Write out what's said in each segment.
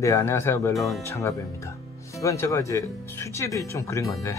네 안녕하세요. 멜론 창갑입니다. 이건 제가 이제 수지를 좀 그린 건데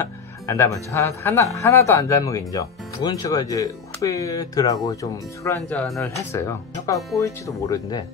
안 닮았죠. 하나, 하나, 하나 도 안 닮은 게 인정. 이건 제가 이제 후배들하고 좀 술 한잔을 했어요. 효과가 꼬일지도 모르는데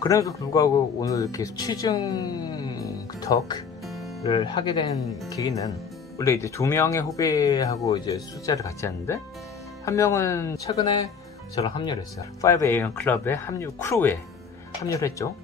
그럼에도 불구하고 오늘 이렇게 취중 터크를 하게 된 계기는 원래 이제 두 명의 후배하고 이제 술자를 같이 했는데 한 명은 최근에 저랑 합류를 했어요. 5am 클럽에 합류 크루에 합류를 했죠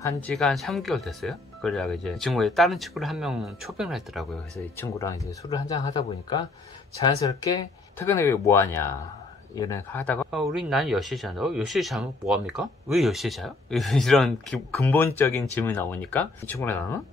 한 지가 한 3개월 됐어요. 그러다가 이제 이 친구의 다른 친구를 한 명 초빙을 했더라고요. 그래서 이 친구랑 이제 술을 한 잔 하다 보니까 자연스럽게 퇴근에 왜 뭐하냐 이런 하다가 어, 우리 난 10시에 자는데 어, 10시에 자면 뭐합니까? 왜 10시에 자요? 이런 기, 근본적인 질문이 나오니까 이 친구랑 나는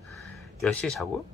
10시에 자고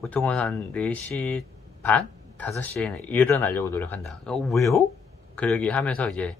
보통은 한 4시 반? 5시에 일어나려고 노력한다. 어, 왜요? 그 얘기 하면서 이제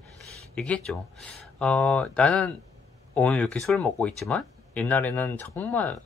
얘기했죠. 어, 나는 오늘 이렇게 술을 먹고 있지만 옛날에는 정말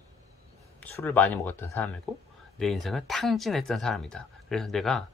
술을 많이 먹었던 사람이고 내 인생을 탕진했던 사람이다. 그래서 내가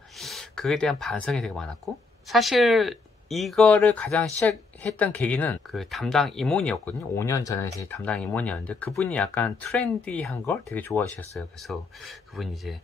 그에 대한 반성이 되게 많았고 사실 이거를 가장 시작했던 계기는 그 담당 임원이었거든요. 5년 전에 제 담당 임원이었는데 그분이 약간 트렌디한 걸 되게 좋아하셨어요. 그래서 그분이 이제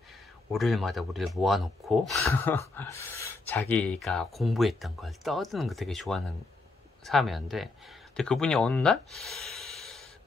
월요일마다 우리를 모아놓고 자기가 공부했던 걸 떠드는 거 되게 좋아하는 사람이었는데 근데 그분이 어느 날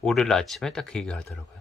월요일 아침에 딱 그 얘기를 하더라고요.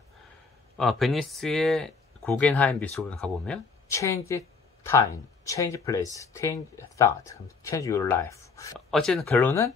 어, 베니스의 고겐하임 미술관 가보면 change time, change place, change thought, change your life. 어쨌든 결론은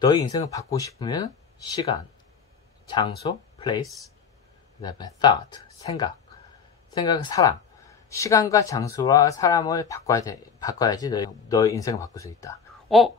너의 인생을 바꾸고 싶으면 시간, 장소, place, 그 다음에 thought, 생각, 생각은 사람. 시간과 장소와 사람을 바꿔야 돼, 바꿔야지 너의, 너의 인생을 바꿀 수 있다. 어?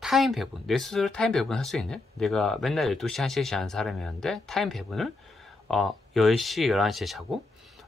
타임 배분, 내 스스로 타임 배분 할 수 있네? 내가 맨날 12시, 1시에 자는 사람이었는데, 타임 배분을, 어, 10시, 11시에 자고,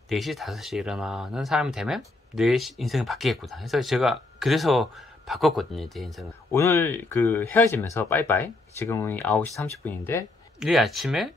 4시, 5시에 일어나는 사람이 되면, 내 인생이 바뀌겠구나. 그래서 제가, 그래서 바꿨거든요, 내 인생을. 오늘 그 헤어지면서, 빠이빠이. 지금은 9시 30분인데, 내일 아침에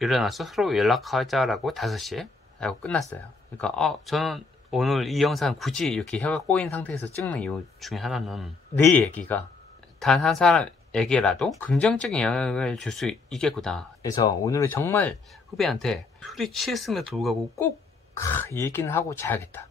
일어나서 서로 연락하자라고 5시에 하고 끝났어요. 그러니까, 어, 저는 오늘 이 영상 굳이 이렇게 혀가 꼬인 상태에서 찍는 이유 중에 하나는, 내 얘기가 단 한 사람에게라도 긍정적인 영향을 줄 수 있겠구나. 그래서 오늘은 정말 후배한테 술이 취했음에도 불구하고 꼭이 얘기는 하고 자야겠다.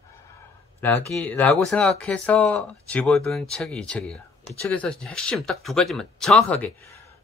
라기, 라고 생각해서 집어든 책이 이 책이에요. 이 책에서 핵심 딱 두 가지만 정확하게,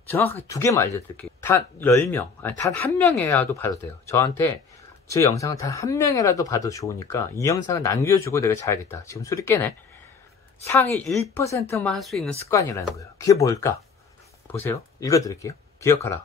정확하게 두 개만 알려드릴게요. 단 10명, 아니, 단 한 명이라도 봐도 돼요. 저한테 제 영상을 단한 명이라도 봐도 좋으니까 이 영상을 남겨주고 내가 자야겠다. 지금 술이 깨네. 상위 1%만 할 수 있는 습관이라는 거예요. 그게 뭘까? 보세요. 읽어드릴게요. 기억하라.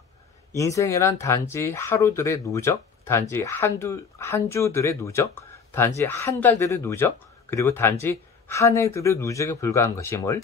인생이란 단지 하루들의 누적, 단지 한두, 한 주들의 누적, 단지 한 달들의 누적, 그리고 단지 한 해들의 누적에 불과한 뭘?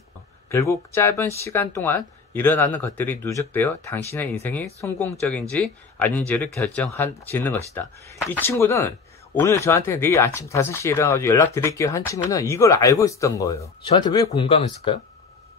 결국 짧은 시간 동안 일어나는 것들이 누적되어 당신의 인생이 성공적인지 아닌지를 결정짓는 것이다. 이 친구는 오늘 저한테 내일 아침 5시에 일어나가지고 연락드릴게요 한 친구는 이걸 알고 있었던 거예요. 저한테 왜 공감했을까요?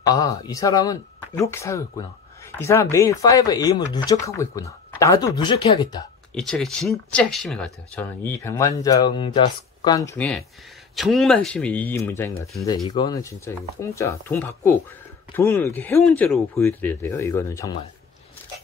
아, 이 사람은 이렇게 살고 있구나. 이 사람 매일 5am을 누적하고 있구나. 나도 누적해야겠다. 이 책의 진짜 핵심인 것 같아요. 저는 이 백만장자 습관 중에 정말 핵심이 이 문장인 것 같은데 이거는 진짜 공짜 돈 받고 돈을 이렇게 해운제로 보여드려야 돼요. 이거는 정말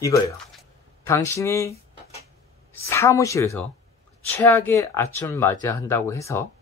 이거예요. 당신이 사무실에서 최악의 아침을 맞이한다고 해서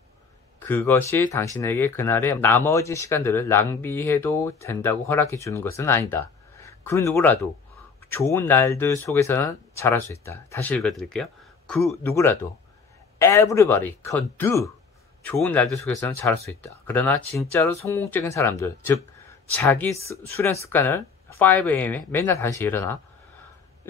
그것이 당신에게 그날의 나머지 시간들을 낭비해도 된다고 허락해 주는 것은 아니다. 그 누구라도 좋은 날들 속에서는 잘할 수 있다. 다시 읽어드릴게요. 그 누구라도 everybody can do 좋은 날들 속에서는 잘할 수 있다. 그러나 진짜로 성공적인 사람들, 즉 자기 수련 습관을 5am에 맨날 다시 일어나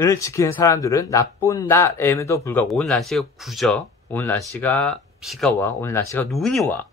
을 지키는 사람들은 나쁜 날에도 불구하고 오늘 날씨가 구져 오늘 날씨가 비가 와 오늘 날씨가 눈이 와.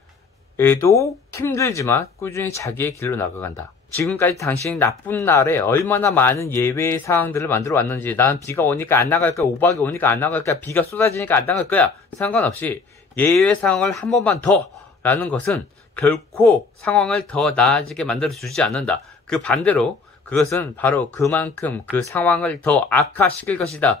에도 힘들지만 꾸준히 자기의 길로 나가간다. 지금까지 당신이 나쁜 날에 얼마나 많은 예외의 상황들을 만들어 왔는지 나는 비가 오니까 안 나갈 거야 오박이 오니까 안 나갈 거야 비가 쏟아지니까 안 나갈 거야 상관없이 예외 상황을 한 번만 더 라는 것은 결코 상황을 더 나아지게 만들어 주지 않는다. 그 반대로 그것은 바로 그만큼 그 상황을 더 악화시킬 것이다.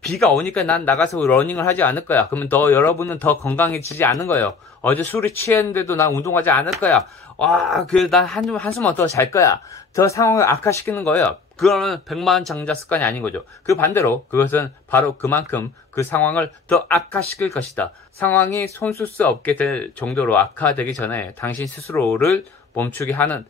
비가 오니까 난 나가서 러닝을 하지 않을 거야. 그러면 더 여러분은 더 건강해지지 않은 거예요. 어제 술이 취했는데도 난 운동하지 않을 거야. 와, 그난 한숨 한숨만 더 잘 거야. 더 상황을 악화시키는 거예요. 그러면 백만 장자 습관이 아닌 거죠. 그 반대로 그것은 바로 그만큼 그 상황을 더 악화시킬 것이다. 상황이 손쓸 수 없게 될 정도로 악화되기 전에 당신 스스로를 멈추게 하는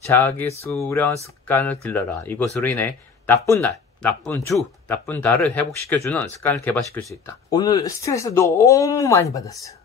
자기 수련 습관을 길러라. 이것으로 인해 나쁜 날, 나쁜 주, 나쁜 달을 회복시켜주는 습관을 개발시킬 수 있다. 오늘 스트레스 너무 많이 받았어.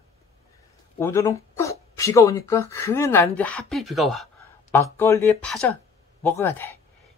오늘은 꼭 비가 오니까 그 날인데 하필 비가 와. 막걸리에 파전 먹어야 돼.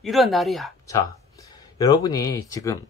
이런 날이야. 자, 여러분이 지금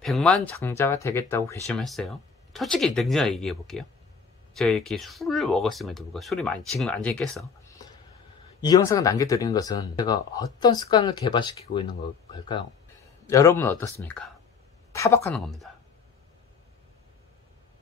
백만 장자가 되겠다고 결심했어요. 솔직히 냉정하게 얘기해 볼게요. 제가 이렇게 술을 먹었음에도 불구하고 술이 많이 지금 완전히 깼어. 이 영상을 남겨드리는 것은 제가 어떤 습관을 개발시키고 있는 걸까요? 여러분은 어떻습니까? 타박하는 겁니다.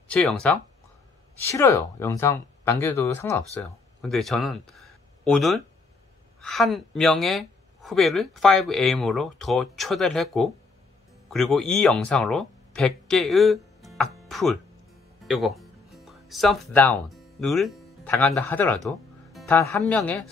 제 영상 싫어요. 영상 남겨도 상관없어요. 근데 저는 오늘 한 명의 후배를 5AM으로 더 초대를 했고 그리고 이 영상으로 100개의 악플 이거 thumbs down을 당한다 하더라도 단 한 명의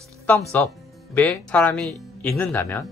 up의 사람이 있는다면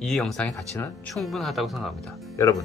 이 영상의 가치는 충분하다고 생각합니다. 여러분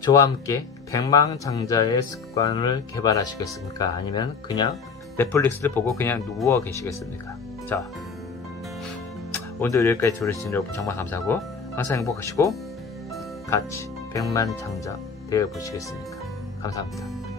저와 함께 백망장자의 습관을 개발하시겠습니까? 아니면 그냥 넷플릭스를 보고 그냥 누워 계시겠습니까? 자 오늘 여기까지 들으신 여러분 정말 감사하고 항상 행복하시고 같이 백만 장자 되어 보시겠습니까? 감사합니다.